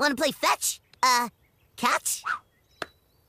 Want to play fetch? Uh, catch?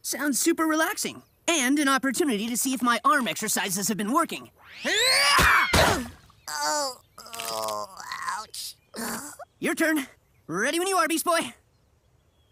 Sounds super relaxing. And an opportunity to see if my arm exercises have been working. oh, oh, ouch. Your turn. Ready when you are, Beast Boy.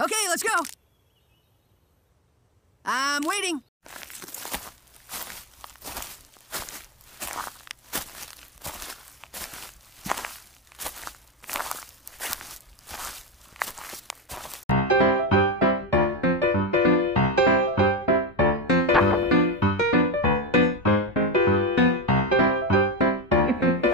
Okay, let's go. I'm waiting.